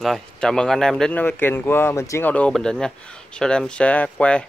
Rồi, chào mừng anh em đến với kênh của Minh Chiến Auto Bình Định nha. Sau đây em sẽ quay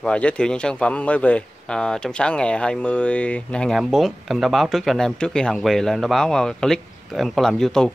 và giới thiệu những sản phẩm mới về. À, trong sáng ngày 20 năm 2024 em đã báo trước cho anh em trước khi hàng về là em đã báo qua click em có làm YouTube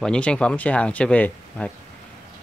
và những sản phẩm sẽ hàng sẽ về.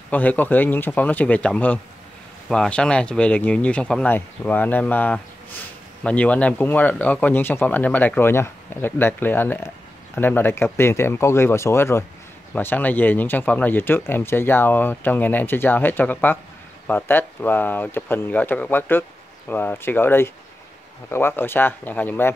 Có thể có thể những sản phẩm nó sẽ về chậm hơn. Và sáng nay sẽ về được nhiều như sản phẩm này và anh em à, mà nhiều anh em cũng có, có những sản phẩm anh em đã đặt rồi nha. Đặt đặt là anh anh em đã đặt cọc tiền thì em có ghi vào số hết rồi và sáng nay về những sản phẩm này về trước em sẽ giao trong ngày nay em sẽ giao hết cho các bác và test và chụp hình gửi cho các bác trước và sẽ gửi đi. Các bác ở xa nhận hàng dùm em.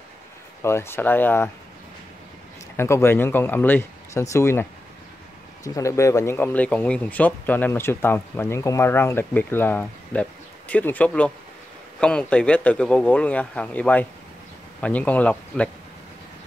Rồi sau đây à, em có về những con âm ly xanh xui này những con DB và những con âm ly còn nguyên thùng xốp cho anh em là sưu tầm. Và những con ma răng đặc biệt là đẹp thiếu thùng xốp luôn. Không một tì vết từ cái vô gỗ luôn nha hàng ebay. Và những con lọc đặc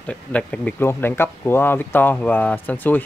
đặc, đặc, đặc biệt luôn đánh cấp của Victor và Sansui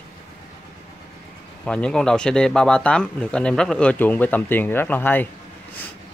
và những con đầu CD 338 được anh em rất là ưa chuộng về tầm tiền thì rất là hay.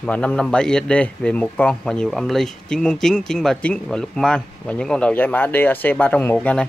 Và 557 ISD về một con và nhiều âm ly 949 939 và Lukman. Và những con đầu giải mã DAC 3 trong 1 nha anh em.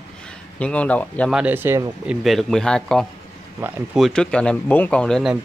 Những con đầu giải mã DAC em về được 12 con. Và em khui trước cho anh em 4 con để anh em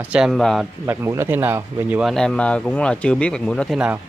uh, xem và mặt mũi nó thế nào. Vì nhiều anh em à, cũng là chưa biết mặt mũi nó thế nào.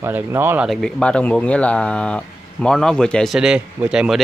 Và được nó là đặc biệt 3 trong 1 nghĩa là món nó vừa chạy CD vừa chạy MD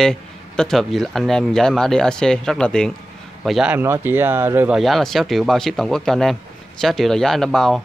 tích hợp gì anh em giải mã DAC rất là tiện và giá em nó chỉ à, rơi vào giá là 6 triệu bao ship toàn quốc cho anh em. 6 triệu là giá nó bao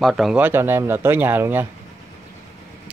bao trọn gói cho anh em là tới nhà luôn nha.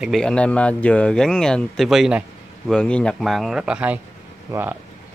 Đặc biệt anh em à, vừa gắn à, tivi này, vừa nghi nhạc mạng rất là hay. Và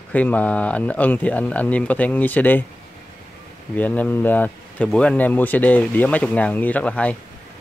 khi mà anh ưng thì anh anh em có thể nghi CD vì anh em thời buổi anh em mua CD đĩa mấy chục ngàn nghi rất là hay.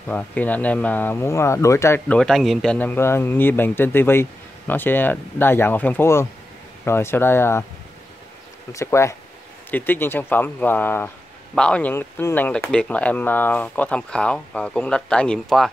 Và khi anh em mà muốn đổi trải đổi trải nghiệm thì anh em có nghi bằng trên tivi nó sẽ đa dạng và phong phú hơn. Rồi sau đây em sẽ quay chi tiết những sản phẩm và báo những tính năng đặc biệt mà em à, có tham khảo và cũng đã trải nghiệm qua.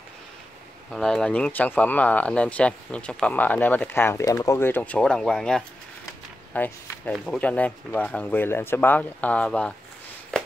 Đây là những sản phẩm mà anh em xem những sản phẩm mà anh em đã đặt hàng thì em đã có ghi trong sổ đàng hoàng nha. Đây đầy đủ cho anh em và hàng về là em sẽ báo à, và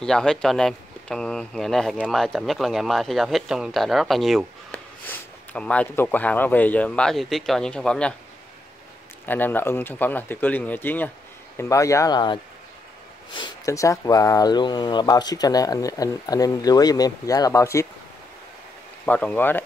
giao hết cho anh em. Trong ngày nay hoặc ngày mai chậm nhất là ngày mai sẽ giao hết trong tại đó rất là nhiều. Còn mai tiếp tục có hàng nó về giờ em báo chi tiết cho những sản phẩm nha. Anh em là ưng sản phẩm này thì cứ liên hệ chiến nha. Em báo giá là chính xác và luôn là bao ship cho anh em. Anh anh, anh em lưu ý giùm em giá là bao ship. Bao trọn gói đấy.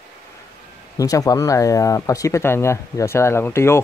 Những sản phẩm này à, bao ship hết cho anh nha. Giờ sau đây là con trio.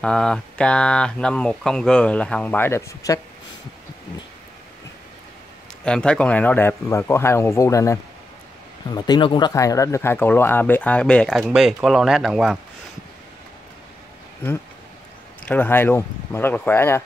À, K510G là hàng bãi đẹp xuất sắc em thấy con này nó đẹp và có hai đồng hồ vu này anh em. Mà tiếng nó cũng rất hay nó đánh được hai cầu lo A B A B A B có lo nét đàng hoàng. Ừ, rất là hay luôn mà rất là khỏe nha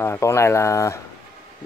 là con này là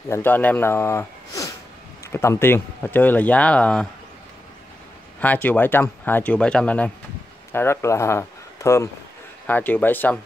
dành cho anh em nào cái tầm tiền. Và chơi là giá là 2 triệu 700 2 triệu 700 anh em. Đây rất là thơm 2 triệu 700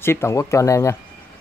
ship toàn quốc cho anh em nha.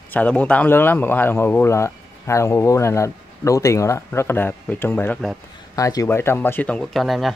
Xài tới 48 lớn lắm, mà có hai đồng hồ vô là, hai đồng hồ vô này là đủ tiền rồi đó. Rất là đẹp bị trưng bày rất đẹp. 2 triệu 700 bao ship toàn quốc cho anh em nha.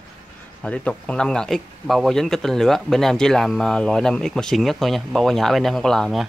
Và tiếp tục con 5000 x, bao qua dính cái tinh lửa. Bên em chỉ làm à, loại 5 x mà xịn nhất thôi nha. Bao qua nhã bên em không có làm nha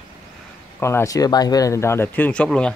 con này siêu bay, với này đẹp thiếu shop luôn nha.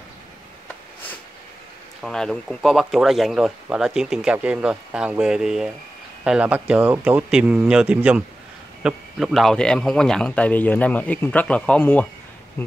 Con này cũng cũng có bác chủ đã dặn rồi, và đã chuyển tiền kèo cho em rồi. Hàng về thì, đây là bác chủ chủ tìm, nhờ tìm dùm lúc lúc đầu thì em không có nhận tại vì giờ em ít rất là khó mua.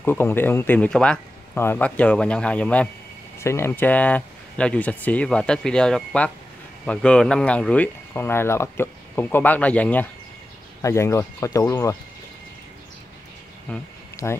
Cuối cùng thì em cũng tìm được cho bác. Rồi bác chờ và nhận hàng dùm em. Xin em che lau chùi sạch sẽ và test video cho các bác. Và g năm ngàn rưỡi, con này là bác chủ, cũng có bác đã dặn nha. Đã dặn rồi, có chủ luôn rồi. Ừ, đấy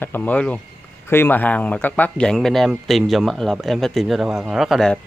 rất là mới luôn. Khi mà hàng mà các bác dặn bên em tìm dùm là em phải tìm cho được hàng rất là đẹp.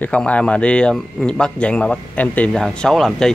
Chứ không ai mà đi um, bắt dặn mà bắt em tìm cho hàng xấu làm chi.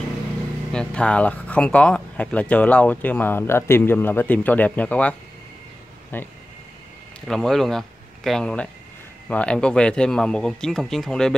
Thà là không có, hoặc là chờ lâu, chứ mà đã tìm dùm là phải tìm cho đẹp nha các bác. Đấy. Rất là mới luôn nha. Can luôn đấy. Và em có về thêm mà một con 9090 DB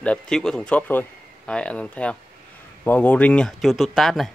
đẹp thiếu cái thùng xốp thôi. Đấy, anh em thấy không vỏ gỗ ring nha, chưa tút tát này.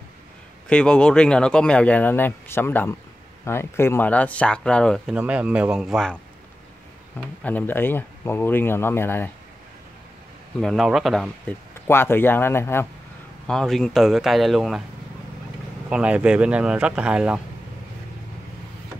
Khi vào gỗ ring là nó có mèo dài anh em, sấm đậm. Đấy, khi mà đã sạc ra rồi thì nó mới mèo vàng vàng. Đấy, anh em để ý nha màu gô ring là nó mèo này này. Mèo nâu rất là đậm thì qua thời gian đó này thấy không? Nó riêng từ cái cây đây luôn này con này về bên em là rất là hài lòng.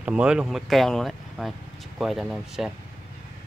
Là mới luôn mới keng luôn đấy. Đây, quay cho anh em xem.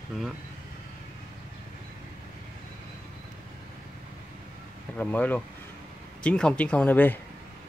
Ừ. rất là mới luôn. 9090 NB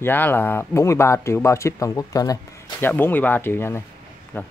giá là 43 triệu bao ship toàn quốc cho anh em giá 43 triệu nha anh em. Rồi.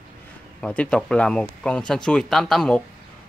Và tiếp tục là một con xanh xui 881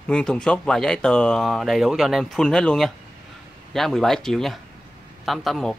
nguyên thùng xốp và giấy tờ đầy đủ cho anh em, full hết luôn nha. Giá 17 triệu nha. 881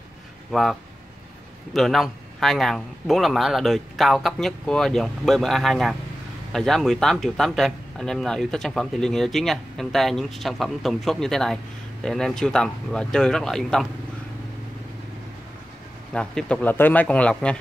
và đời nông 2045 mã là đời cao cấp nhất của dòng BMA 2000 là giá 18 triệu 800 anh em nào yêu thích sản phẩm thì liên hệ chiến nha. Em ta những sản phẩm tùng xốp như thế này thì anh em siêu tầm và chơi rất là yên tâm. Nào, tiếp tục là tới máy con lọc nha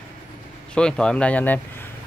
số điện thoại em đây nha anh em.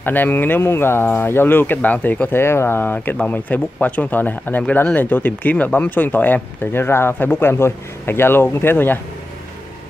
Anh em nếu muốn uh, giao lưu kết bạn thì có thể là uh, kết bạn mình Facebook qua số điện thoại này. Anh em cứ đánh lên chỗ tìm kiếm và bấm số điện thoại em thì nó ra Facebook của em thôi hoặc Zalo cũng thế thôi nha.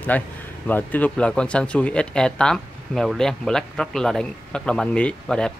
Đây và tiếp tục là con Sansui SE8 mèo đen black rất là đánh rất là mạnh mỹ và đẹp.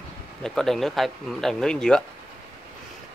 Để có đèn nước hay đèn nước giữa.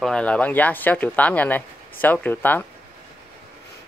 Con này là bán giá 6 triệu 8 nha anh em 6 triệu 8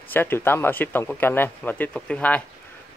6 triệu 8 bao ship tổng quốc cho anh em. Và tiếp tục thứ hai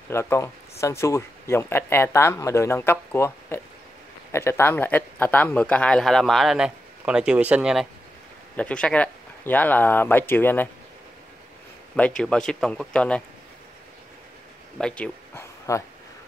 là con Sansui dòng SE8 mà đời nâng cấp của SE8 là SA8 MK2 là hai la mã đó anh em con này chưa vệ sinh nha này. Đẹp xuất sắc đó giá là 7 triệu nha anh em 7 triệu bao ship toàn quốc cho anh em 7 triệu. Rồi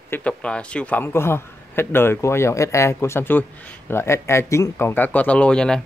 tiếp tục là siêu phẩm của hết đời của dòng SE của Samsung là SE9 còn cả Cotalo nha anh em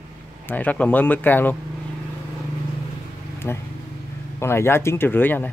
Đấy, rất là mới mới can luôn. Này con này giá 9 triệu rưỡi nha anh em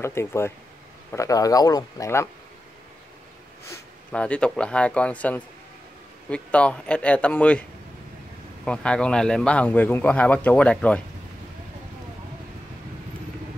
rất tuyệt vời rất là gấu luôn nặng lắm. Và tiếp tục là hai con xanh Victor SE80 con hai con này là em bán hàng về cũng có hai bác chủ đã đặt rồi.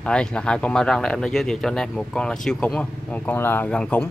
Đây, là hai con ma răng là em đã giới thiệu cho anh em. Một con là siêu khủng một con là gần khủng.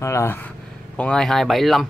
Nó là con 2275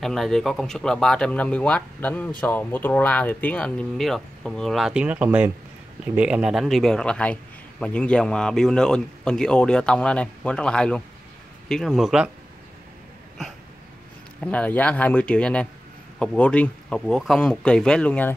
em này thì có công suất là 350W đánh sò Motorola thì tiếng anh biết rồi. Motorola tiếng rất là mềm. Đặc biệt em này đánh rebel rất là hay và những dòng mà Pioneer Onkyo đi tông đó anh em vẫn rất là hay luôn. Tiếng nó mượt lắm. Cái này là giá 20 triệu nha anh em. Hộp gỗ riêng hộp gỗ không một kỳ vết luôn nha anh em.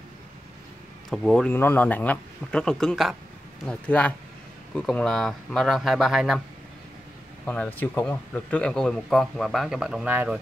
Hộp gỗ riêng nó, nó nặng lắm rất là cứng cáp. Là thứ hai cuối cùng là Marang 2325 con này là siêu khủng được trước em có về một con và bán cho bạn Đồng Nai rồi.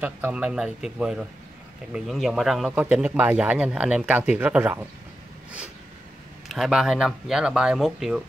Chắc âm em này thì tuyệt vời rồi. Đặc biệt những dòng Marang nó có chỉnh được bài giải nha anh em can thiệp rất là rộng. 2325 giá là 31 triệu.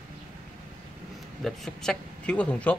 Đẹp xuất sắc, thiếu có thùng xốp.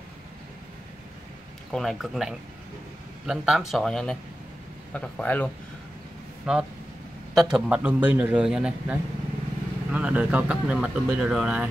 Con này cực nặng, đánh 8 sò nha anh em. Rất là khỏe luôn. Nó tích hợp mạch ôm BNR nha anh em. Đấy. Nó là đời cao cấp nên mạch ôm BNR này.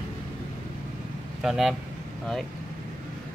Cho anh em. Đấy.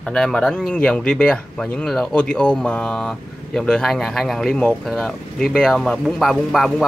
Anh em mà đánh những dòng Ribe và những là OTO mà dòng đời 2000 2001 thì là Ribe mà 43 43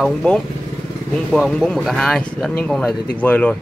43 44 44 44 một cả hai. Đánh những con này thì tuyệt vời rồi.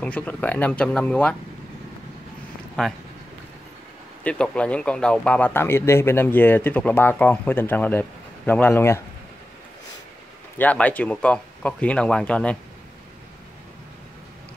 Công suất rất khỏe 550W này tiếp tục là những con đầu 338 XD bên em về tiếp tục là ba con, với tình trạng là đẹp. Lòng lành luôn nha. Giá 7 triệu một con, có khiển đàng hoàng cho anh em.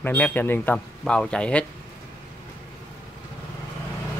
Mấy mép cho anh yên tâm, bao chạy hết.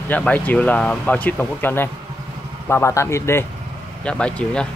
Giá 7 triệu là bao ship toàn quốc cho anh em. 338 XD giá 7 triệu nha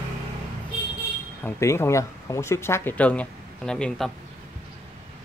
hàng tiếng không nha, không có xuất sắc gì trơn nha, anh em yên tâm.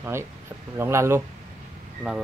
Đấy, rộng lanh luôn. Mà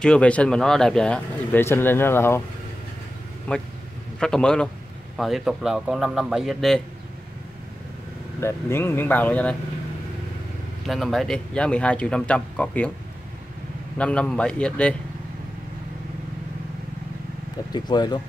chưa vệ sinh mà nó đẹp vậy á vệ sinh lên nó là không? Mới rất là mới luôn. Và tiếp tục là con 557 SD đẹp miếng miếng bào luôn nha đây 557 đi giá 12 triệu 500 có khiển 557 USD đẹp tuyệt vời luôn.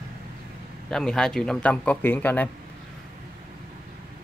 Giá 12 triệu 500 có khiển cho anh em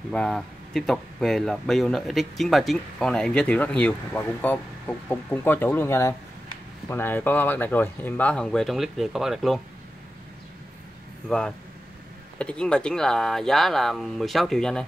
và tiếp tục về là Pioneer SX 939 con này em giới thiệu rất là nhiều và cũng có cũng, cũng, cũng có chủ luôn nha anh em. Con này có bác đặt rồi em báo hàng về trong clip thì có bác đặt luôn. Và SX 939 là giá là 16 triệu nha anh em.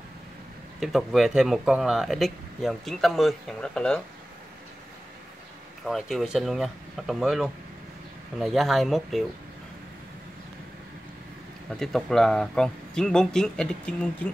Tiếp tục về thêm một con là SX dòng 980 dòng rất là lớn. Con này chưa vệ sinh luôn nha rất là mới luôn. Con này giá 21 triệu. Và tiếp tục là con 949 SX 949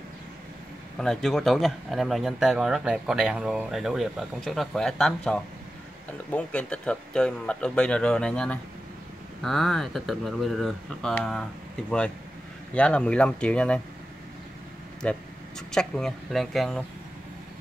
con này chưa có chủ nha. Anh em nào nhân tay con rất đẹp có đèn rồi đầy đủ đẹp và công suất rất khỏe 8 trò. Đánh được 4 kênh tích hợp chơi mặt OBNR này nha này đó tích hợp mặt OBNR rất là tuyệt vời. Giá là 15 triệu nha anh em. Đẹp xuất sắc luôn nha len can luôn.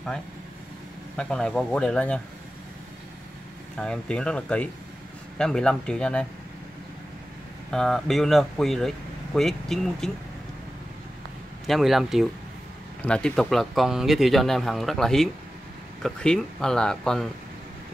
Đấy. Mấy con này vo gỗ đều lên nha. À, em tuyển rất là kỹ. Giá 15 triệu nha anh em. À, Pioneer quy QX 949 giá 15 triệu là tiếp tục là con giới thiệu cho anh em hàng rất là hiếm cực hiếm. Đó là con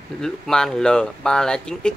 Lukman L309X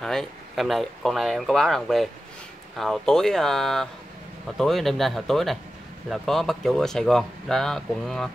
đấy em này con này em có báo rằng về. Hồi tối à, hồi tối đêm nay hồi tối này là có bác chủ ở Sài Gòn đã quận à,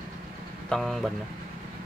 Tân Bình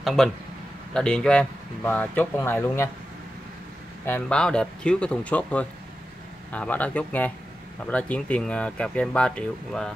Tân Bình đã điện cho em và chốt con này luôn nha. Em báo đẹp thiếu cái thùng xốp thôi. À bác đã chốt nghe và bác đã chuyển tiền à, cặp cho em 3 triệu và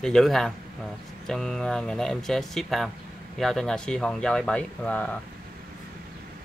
để giữ hàng. À, trong ngày nay em sẽ ship hàng giao cho nhà si hòn giao 7 và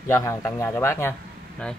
giao hàng tận nhà cho bác nha. Đây.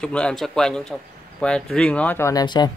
Chút nữa em sẽ quay những xong quay riêng nó cho anh em xem.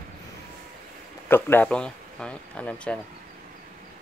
Cực đẹp luôn nha. Đấy, anh em xem này.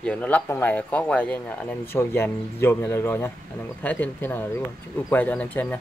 Giờ nó lắp trong này khó quay cho nha anh em xôi dàn dồn nhà rồi nha. Anh em có thấy thế, thế nào đúng không? Chút quay cho anh em xem nha.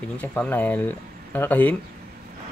Thì những sản phẩm này nó rất là hiếm.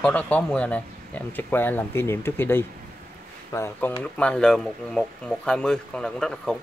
Có rất khó mua này em sẽ quay làm kỷ niệm trước khi đi. Và con lúc man L một một một hai mươi, con này cũng rất là khủng.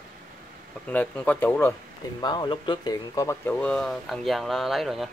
Và con này cũng có chủ rồi. Tìm báo lúc trước thì cũng có bác chủ ờ, An Giang lấy rồi nha.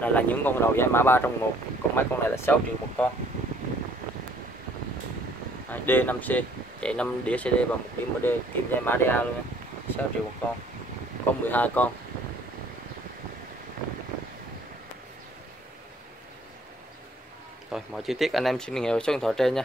Đây là những con đầu giải mã ba trong một, còn mấy con này là 6 triệu một con. D5C chạy 5 đĩa CD và một đĩa MD kim dây mã DA luôn nha. 6 triệu một con. Có 12 con. Rồi, mọi chi tiết anh em xin liên hệ số điện thoại trên nha.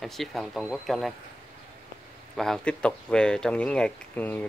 Em ship hàng toàn quốc cho anh em. Và hàng tiếp tục về trong những ngày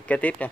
kế tiếp nha.